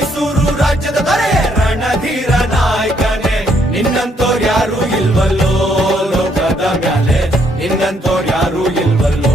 ಮೈಸೂರು ರಾಜ್ಯದ ದೊರೆ ರಣಧೀರ ನಾಯಕನೇ. ನಿನ್ನಂತೋರ್ ಯಾರು ಇಲ್ವಲ್ಲೋ ಲೋಕದ ಮ್ಯಾಲೆ. ನಿನ್ನಂತೋರ್ ಯಾರು ಇಲ್ವಲ್ಲೋ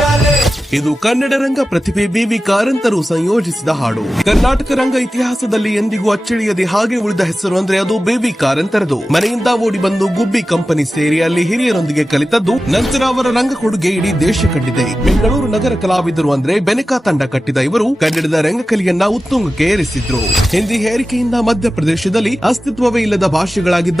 ಇದು ಕನ್ನಡ ರಂಗ ಪ್ರತಿಭೆ ಬಿವಿ ಕಾರಂತರು ಸಂಯೋಜಿಸಿದ ಹಾಡು. ಕರ್ನಾಟಕ ರಂಗ ಇತಿಹಾಸದಲ್ಲಿ ಎಂದಿಗೂ ಅಚ್ಚಳಿಯದೆ ಹಾಗೆ ಉಳಿದ ಹೆಸರು ಅಂದ್ರೆ ಅದು ಬೇಬಿ ಕಾರಂತರದು. ಮನೆಯಿಂದ ಓಡಿ ಬಂದು ಗುಬ್ಬಿ ಕಂಪನಿ ಸೇರಿ ಅಲ್ಲಿ ಹಿರಿಯರೊಂದಿಗೆ ಕಲಿತದ್ದು ನಂತರ ಅವರ ರಂಗ ಕೊಡುಗೆ ಇಡೀ ದೇಶ ಕಂಡಿದೆ. ಬೆಂಗಳೂರು ನಗರ ಕಲಾವಿದರು ಅಂದ್ರೆ ಬೆನಕಾ ತಂಡ ಕಟ್ಟಿದ ಇವರು ಕನ್ನಡದ ರಂಗಕಲಿಯನ್ನ ಉತ್ತುಂಗಕ್ಕೆ ಏರಿಸಿದ್ರು. ಹಿಂದಿ ಹೇರಿಕೆಯಿಂದ ಮಧ್ಯಪ್ರದೇಶದಲ್ಲಿ ಅಸ್ತಿತ್ವವೇ ಇಲ್ಲದ ಭಾಷೆಗಳಾಗಿದ್ದ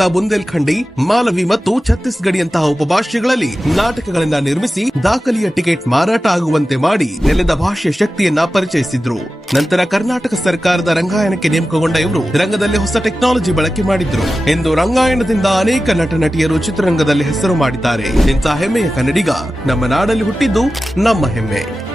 ಬುಂದೇಲ್ಖಂಡಿ, ಮಾಲವಿ ಮತ್ತು ಛತ್ತೀಸ್ಗಢಿಯಂತಹ ಉಪಭಾಷೆಗಳಲ್ಲಿ ನಾಟಕಗಳನ್ನ ನಿರ್ಮಿಸಿ ದಾಖಲೆಯ ಟಿಕೆಟ್ ಮಾರಾಟ ಆಗುವಂತೆ ಮಾಡಿ ನೆಲದ ಭಾಷೆ ಶಕ್ತಿಯನ್ನ ಪರಿಚಯಿಸಿದ್ರು. ನಂತರ ಕರ್ನಾಟಕ ಸರ್ಕಾರದ ರಂಗಾಯಣಕ್ಕೆ ನೇಮಕಗೊಂಡ ಇವರು ರಂಗದಲ್ಲಿ ಹೊಸ ಟೆಕ್ನಾಲಜಿ ಬಳಕೆ ಮಾಡಿದ್ರು. ಎಂದು ರಂಗಾಯಣದಿಂದ ಅನೇಕ ನಟ ನಟಿಯರು ಚಿತ್ರರಂಗದಲ್ಲಿ ಹೆಸರು ಮಾಡಿದ್ದಾರೆ. ಇಂತಹ ಹೆಮ್ಮೆಯ ಕನ್ನಡಿಗ ನಮ್ಮ ನಾಡಲ್ಲಿ ಹುಟ್ಟಿದ್ದು ನಮ್ಮ ಹೆಮ್ಮೆ.